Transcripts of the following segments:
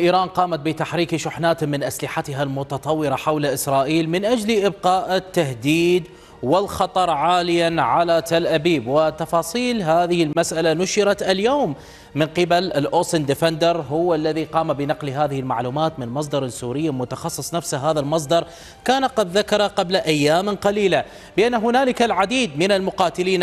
إيران قامت بتحريك شحنات من أسلحتها المتطورة حول إسرائيل من أجل إبقاء التهديد والخطر عاليا على تل أبيب. وتفاصيل هذه المسألة نشرت اليوم من قبل ال OSINT Defender هو الذي قام بنقل هذه المعلومات من مصدر سوري متخصص نفس هذا المصدر كان قد ذكر قبل أيام قليلة بأن هنالك العديد من المقاتلين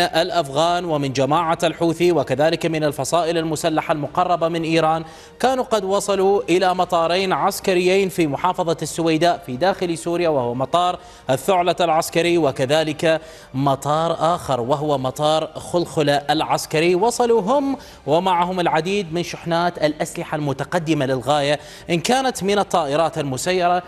الأفغان ومن جماعة الحوثي وكذلك من الفصائل المسلحة المقربة من إيران كانوا قد وصلوا إلى مطارين عسكريين في محافظة السويداء في داخل سوريا وهو مطار الثعلة العسكري وكذلك مطار آخر وهو مطار خلخلة العسكري. وصلوا هم ومعهم العديد من شحنات الأسلحة المتقدمة للغاية إن كانت من الطائرات المسيرة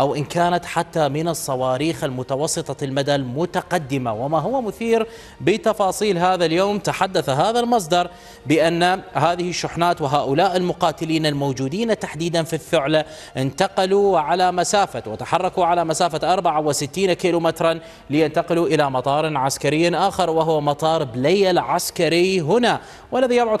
أو إن كانت حتى من الصواريخ المتوسطة المدى المتقدمة. وما هو مثير بتفاصيل هذا اليوم تحدث هذا المصدر بأن هذه الشحنات وهؤلاء المقاتلين الموجودين تحديدا في الثعلة انتقلوا على مسافة وتحركوا على مسافة 64 كيلومترا لينتقلوا إلى مطار عسكري آخر وهو مطار بلي العسكري هنا والذي يبعد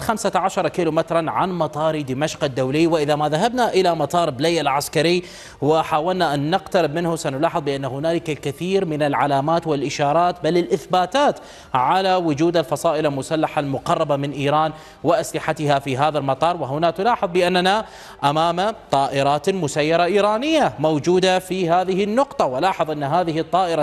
15 كيلومترا عن مطار دمشق الدولي. وإذا ما ذهبنا إلى مطار بلي العسكري وحاولنا أن نقترب منه سنلاحظ بأن هنالك الكثير من العلامات والإشارات بل الإثباتات على وجود الفصائل المسلحة المقربة من إيران وأسلحتها في هذا المطار. وهنا تلاحظ بأننا أمام طائرات مسيرة إيرانية موجودة في هذه النقطة. ولاحظ أن هذه الطائرة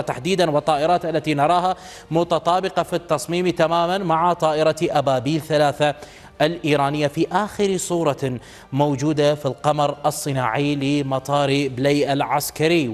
تحديدا والطائرات التي نراها متطابقة في التصميم تماما مع طائرة أبابيل ثلاثة. الإيرانية في آخر صورة موجودة في القمر الصناعي لمطار بلي العسكري.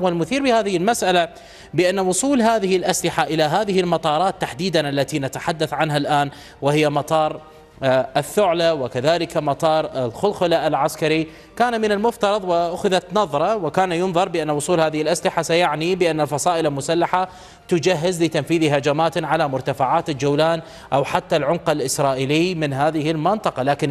والمثير بهذه المسألة بأن وصول هذه الأسلحة إلى هذه المطارات تحديدا التي نتحدث عنها الآن وهي مطار الثعلة وكذلك مطار الخلخلة العسكري. كان من المفترض وأخذت نظرة وكان ينظر بأن وصول هذه الأسلحة سيعني بأن الفصائل المسلحة تجهز لتنفيذ هجمات على مرتفعات الجولان أو حتى العمق الإسرائيلي من هذه المنطقة. لكن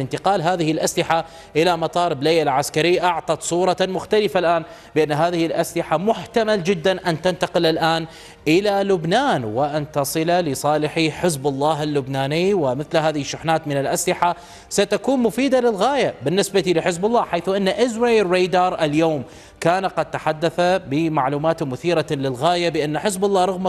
انتقال هذه الأسلحة إلى مطار بلي العسكري أعطت صورة مختلفة الآن بأن هذه الأسلحة محتمل جدا أن تنتقل الآن إلى لبنان وأن تصل لصالح حزب الله اللبناني. ومثل هذه الشحنات من الأسلحة ستكون مفيدة للغاية بالنسبة لحزب الله حيث أن إزرائيل ريدار اليوم كان قد تحدث بمعلومات مثيرة للغاية بأن حزب الله رغم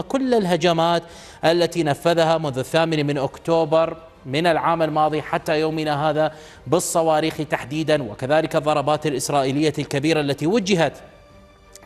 كل الهجمات التي نفذها منذ الثامن من أكتوبر من العام الماضي حتى يومنا هذا بالصواريخ تحديدا وكذلك الضربات الإسرائيلية الكبيرة التي وجهت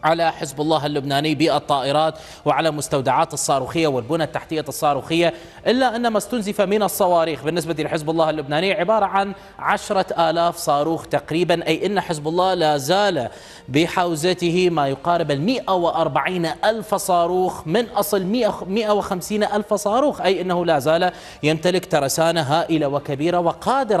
على حزب الله اللبناني بالطائرات وعلى مستودعات الصاروخية والبنى التحتية الصاروخية إلا أن ما استنزف من الصواريخ بالنسبة لحزب الله اللبناني عبارة عن عشرة آلاف صاروخ تقريبا أي أن حزب الله لا زال بحوزته ما يقارب المئة وأربعين ألف صاروخ من أصل مئة وخمسين ألف صاروخ أي أنه لا زال يمتلك ترسانة هائلة وكبيرة وقادر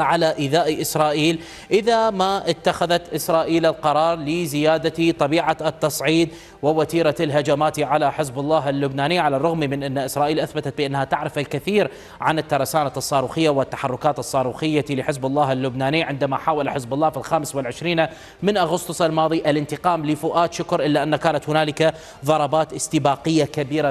على إيذاء إسرائيل إذا ما اتخذت إسرائيل القرار لزيادة طبيعة التصريح التصعيد ووتيرة الهجمات على حزب الله اللبناني على الرغم من أن إسرائيل أثبتت بأنها تعرف الكثير عن الترسانة الصاروخية والتحركات الصاروخية لحزب الله اللبناني. عندما حاول حزب الله في الخامس والعشرين من أغسطس الماضي الانتقام لفؤاد شكر إلا أن كانت هنالك ضربات استباقية كبيرة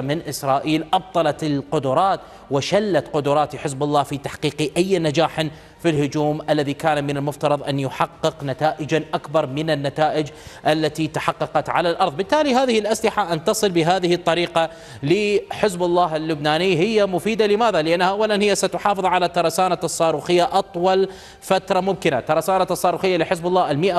من إسرائيل أبطلت القدرات وشلت قدرات حزب الله في تحقيق أي نجاح في الهجوم الذي كان من المفترض أن يحقق نتائجا أكبر من النتائج التي تحققت على الأرض. بالتالي هذه الأسلحة أن تصل بهذه الطريقة لحزب الله اللبناني هي مفيدة. لماذا؟ لأنها أولا هي ستحافظ على الترسانة الصاروخية أطول فترة ممكنة. ترسانة الصاروخية لحزب الله المئة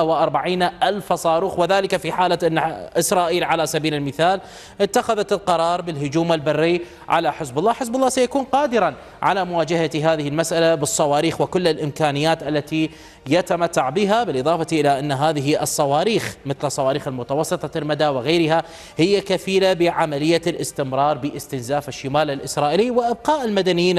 وأربعين ألف صاروخ وذلك في حالة أن إسرائيل على سبيل المثال اتخذت القرار بالهجوم البري على حزب الله. حزب الله سيكون قادرا على مواجهة هذه المسألة بالصواريخ وكل الإمكانيات التي يتمتع بها بالإضافة إلى أن هذه الصواريخ مثل صواريخ المتوسطة المدى وغيرها هي كفيلة بعملية الاستمرار باستنزاف الشمال الإسرائيلي وإبقاء المدنيين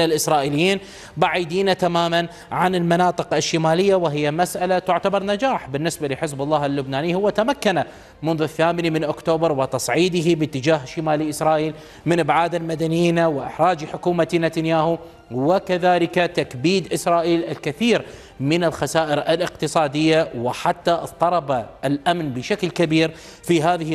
الإسرائيليين بعيدين تماما عن المناطق الشمالية وهي مسألة تعتبر نجاح بالنسبة لحزب الله اللبناني. هو تمكن منذ الثامن من أكتوبر وتصعيده باتجاه شمال إسرائيل من إبعاد المدنيين وإحراج حكومة نتنياهو وكذلك تكبيد إسرائيل الكثير من الخسائر الاقتصادية وحتى اضطرب الأمن بشكل كبير في هذه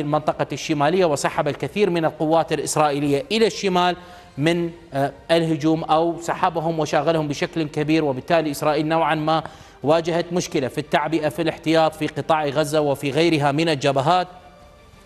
المنطقة الشمالية وسحب الكثير من القوات الإسرائيلية إلى الشمال من آه، الهجوم أو سحبهم وشاغلهم بشكل كبير وبالتالي إسرائيل نوعا ما واجهت مشكلة في التعبئة في الاحتياط في قطاع غزة وفي غيرها من الجبهات.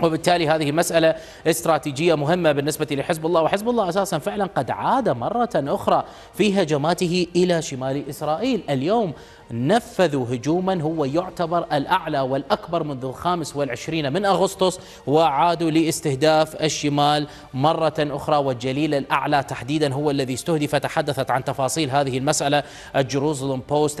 وبالتالي هذه مسألة استراتيجية مهمة بالنسبة لحزب الله وحزب الله أساسا فعلا قد عاد مرة أخرى في هجماته إلى شمال إسرائيل. اليوم نفذوا هجوما هو يعتبر الأعلى والأكبر منذ الخامس والعشرين من أغسطس وعادوا لاستهداف الشمال مرة أخرى والجليل الأعلى تحديدا هو الذي استهدف تحدثت عن تفاصيل هذه المسألة الجروزلم بوست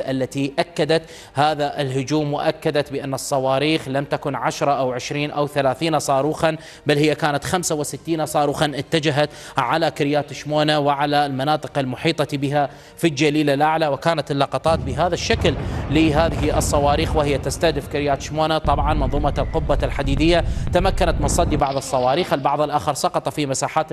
التي أكدت هذا الهجوم وأكدت بأن الصواريخ لم تكن عشرة أو عشرين أو ثلاثين صاروخا بل هي كانت خمسة وستين صاروخا اتجهت على كريات شمونة وعلى المناطق المحيطة بها في الجليل الأعلى وكانت اللقطات بهذا الشكل شكل لهذه الصواريخ وهي تستهدف كريات شمونة طبعا منظومة القبة الحديدية تمكنت من صد بعض الصواريخ. البعض الآخر سقط في مساحات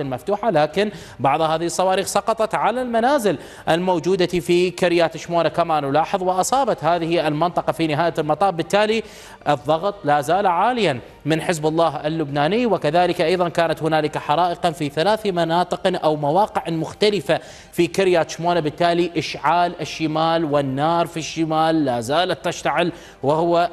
مفتوحة لكن بعض هذه الصواريخ سقطت على المنازل الموجودة في كريات شمونة كما نلاحظ. وأصابت هذه المنطقة في نهاية المطاف. بالتالي الضغط لا زال عاليا من حزب الله اللبناني. وكذلك أيضا كانت هنالك حرائق في ثلاث مناطق أو مواقع مختلفة في كريات شمونة بالتالي إشعال الشمال والنار في الشمال لا زالت تشتعل وهو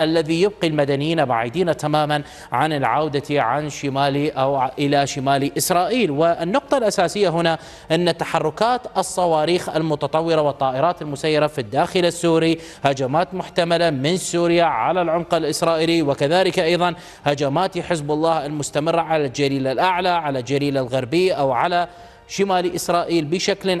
الذي يبقي المدنيين بعيدين تماما عن العودة عن شمال أو إلى شمال إسرائيل. والنقطة الأساسية هنا أن تحركات الصواريخ المتطورة والطائرات المسيرة في الداخل السوري هجمات محتملة من سوريا على العمق الإسرائيلي وكذلك أيضا هجمات حزب الله المستمرة على الجليل الأعلى على الجليل الغربي أو على شمال إسرائيل بشكل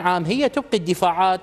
عام. هي تبقي الدفاعات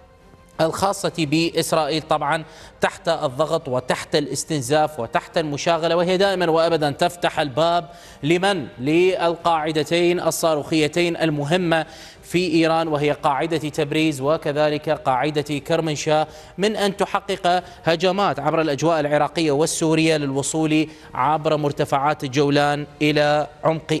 الخاصة بإسرائيل طبعا تحت الضغط وتحت الاستنزاف وتحت المشاغلة وهي دائما وأبدا تفتح الباب لمن؟ للقاعدتين الصاروخيتين المهمة في إيران وهي قاعدة تبريز وكذلك قاعدة كرمنشاه من أن تحقق هجمات عبر الأجواء العراقية والسورية للوصول عبر مرتفعات الجولان إلى عمق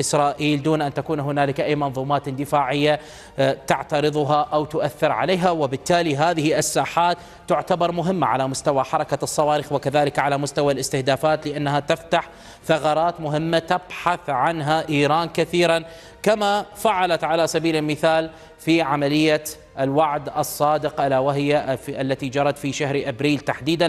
إسرائيل دون أن تكون هنالك أي منظومات دفاعية آه، تعترضها أو تؤثر عليها وبالتالي هذه الساحات تعتبر مهمة على مستوى حركة الصواريخ وكذلك على مستوى الاستهدافات لأنها تفتح ثغرات مهمة تبحث عنها إيران كثيرا. كما فعلت على سبيل المثال في عملية الوعد الصادق ألا وهي التي جرت في شهر أبريل تحديدا.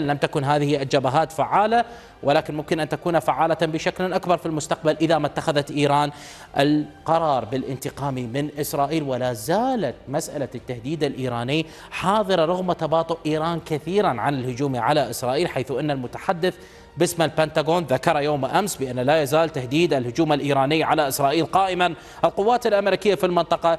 لم تكن هذه الجبهات فعالة ولكن ممكن أن تكون فعالة بشكل أكبر في المستقبل إذا ما اتخذت إيران القرار بالانتقام من إسرائيل. ولا زالت مسألة التهديد الإيراني حاضرة رغم تباطؤ إيران كثيرا عن الهجوم على إسرائيل حيث أن المتحدث باسم البنتاغون ذكر يوم أمس بأن لا يزال تهديد الهجوم الإيراني على إسرائيل قائما. القوات الأمريكية في المنطقة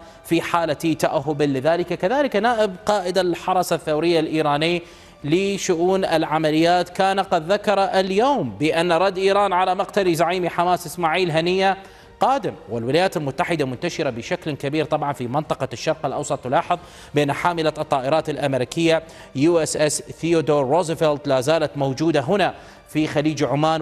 في حالة تأهب لذلك كذلك نائب قائد الحرس الثوري الإيراني لشؤون العمليات كان قد ذكر اليوم بأن رد إيران على مقتل زعيم حماس إسماعيل هنية قادم والولايات المتحدة منتشرة بشكل كبير طبعا في منطقة الشرق الأوسط تلاحظ بأن حاملة الطائرات الأمريكية USS ثيودور روزفلت لا زالت موجودة هنا في خليج عمان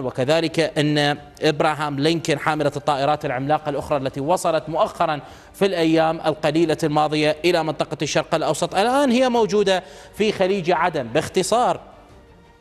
وكذلك أن إبراهام لينكن حاملة الطائرات العملاقة الأخرى التي وصلت مؤخرا في الأيام القليلة الماضية إلى منطقة الشرق الأوسط. الآن هي موجودة في خليج عدن باختصار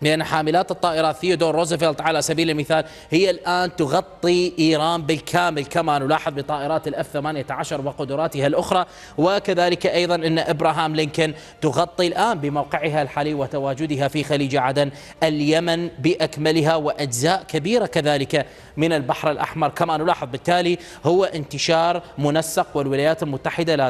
لأن حاملات الطائرات ثيودور روزفلت على سبيل المثال هي الآن تغطي إيران بالكامل كما نلاحظ بطائرات ال F 18 وقدراتها الأخرى. وكذلك أيضا أن إبراهام لينكن تغطي الآن بموقعها الحالي وتواجدها في خليج عدن اليمن بأكملها وأجزاء كبيرة كذلك من البحر الأحمر. كما نلاحظ بالتالي هو انتشار منسق والولايات المتحدة لا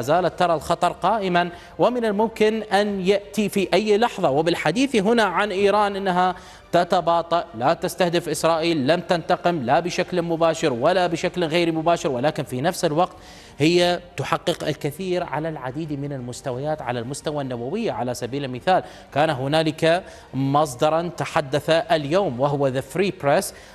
زالت ترى الخطر قائما ومن الممكن أن يأتي في أي لحظة. وبالحديث هنا عن إيران أنها تتباطأ لا تستهدف إسرائيل لم تنتقم لا بشكل مباشر ولا بشكل غير مباشر ولكن في نفس الوقت هي تحقق الكثير على العديد من المستويات على المستوى النووي على سبيل المثال كان هنالك مصدرا تحدث اليوم وهو The Free Press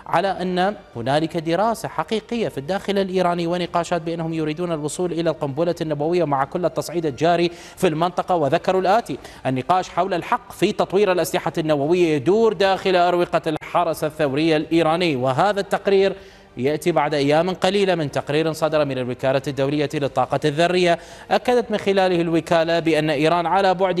على أن هنالك دراسة حقيقية في الداخل الإيراني ونقاشات بأنهم يريدون الوصول إلى القنبلة النووية مع كل التصعيد الجاري في المنطقة وذكروا الآتي النقاش حول الحق في تطوير الأسلحة النووية يدور داخل أروقة الحرس الثوري الإيراني وهذا التقرير يأتي بعد أيام قليلة من تقرير صدر من الوكالة الدولية للطاقة الذرية. أكدت من خلاله الوكالة بأن إيران على بعد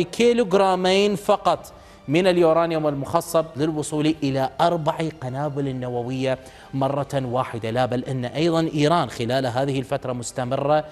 كيلوغرامين فقط من اليورانيوم المخصب للوصول إلى أربع قنابل نووية مرة واحدة. لا بل أن أيضا إيران خلال هذه الفترة مستمرة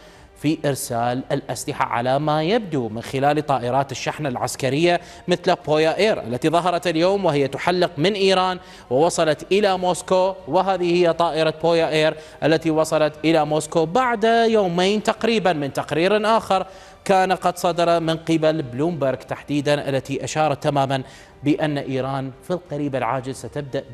في إرسال الأسلحة على ما يبدو من خلال طائرات الشحن العسكرية مثل بويا إير التي ظهرت اليوم وهي تحلق من إيران ووصلت إلى موسكو. وهذه هي طائرة بويا إير التي وصلت إلى موسكو بعد يومين تقريبا من تقرير آخر. كان قد صدر من قبل بلومبرغ تحديدا التي أشارت تماما بأن إيران في القريب العاجل ستبدأ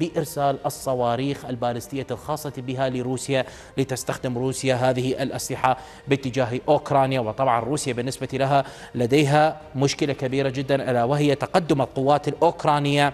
بإرسال الصواريخ البالستية الخاصة بها لروسيا لتستخدم روسيا هذه الأسلحة باتجاه أوكرانيا. وطبعا روسيا بالنسبة لها لديها مشكلة كبيرة جدا ألا وهي تقدم القوات الأوكرانية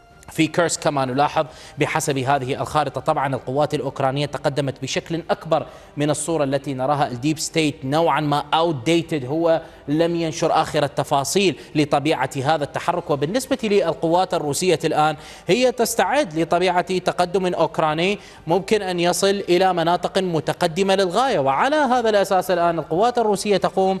في كيرسك كما نلاحظ بحسب هذه الخارطة. طبعا القوات الأوكرانية تقدمت بشكل أكبر من الصورة التي نراها. ال Deep State نوعا ما outdated هو لم ينشر آخر التفاصيل لطبيعة هذا التحرك. وبالنسبة للقوات الروسية الآن هي تستعد لطبيعة تقدم أوكراني ممكن أن يصل إلى مناطق متقدمة للغاية. وعلى هذا الأساس الآن القوات الروسية تقوم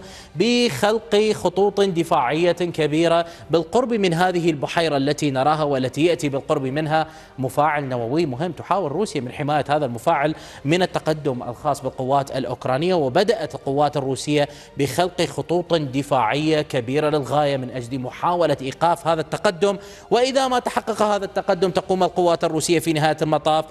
بخلق خطوط دفاعية كبيرة بالقرب من هذه البحيرة التي نراها والتي يأتي بالقرب منها مفاعل نووي مهم تحاول روسيا من حماية هذا المفاعل من التقدم الخاص بالقوات الأوكرانية وبدأت القوات الروسية بخلق خطوط دفاعية كبيرة للغاية من أجل محاولة إيقاف هذا التقدم. وإذا ما تحقق هذا التقدم تقوم القوات الروسية في نهاية المطاف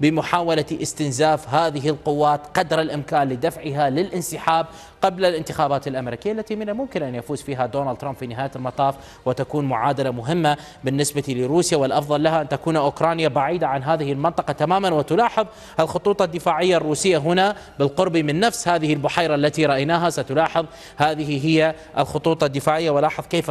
بمحاولة استنزاف هذه القوات قدر الإمكان لدفعها للانسحاب قبل الانتخابات الأمريكية التي من الممكن أن يفوز فيها دونالد ترامب في نهاية المطاف وتكون معادلة مهمة بالنسبة لروسيا والأفضل لها أن تكون أوكرانيا بعيدة عن هذه المنطقة تماما وتلاحظ الخطوط الدفاعية الروسية هنا بالقرب من نفس هذه البحيرة التي رأيناها. ستلاحظ هذه هي الخطوط الدفاعية. ولاحظ كيف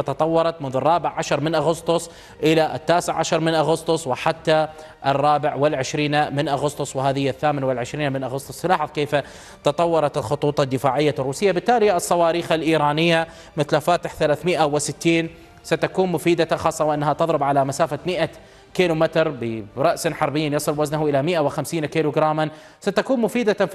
تطورت منذ الرابع عشر من أغسطس إلى التاسع عشر من أغسطس وحتى الرابع والعشرين من أغسطس وهذه الثامن والعشرين من أغسطس. تلاحظ كيف تطورت الخطوط الدفاعية الروسية. بالتالي الصواريخ الإيرانية مثل فاتح 360 ستكون مفيدة خاصة وأنها تضرب على مسافة 100 كيلو متر برأس حربي يصل وزنه إلى 150 كيلو جراما ستكون مفيدة في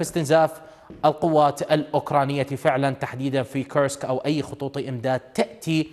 استنزاف القوات الأوكرانية فعلا تحديدا في كيرسك أو أي خطوط إمداد تأتي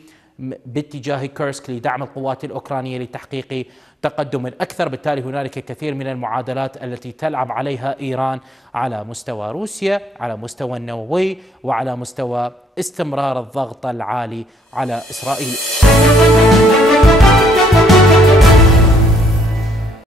باتجاه كيرسك لدعم القوات الأوكرانية لتحقيق تقدم أكثر بالتالي هنالك كثير من المعادلات التي تلعب عليها إيران على مستوى روسيا على مستوى النووي وعلى مستوى استمرار الضغط العالي على إسرائيل.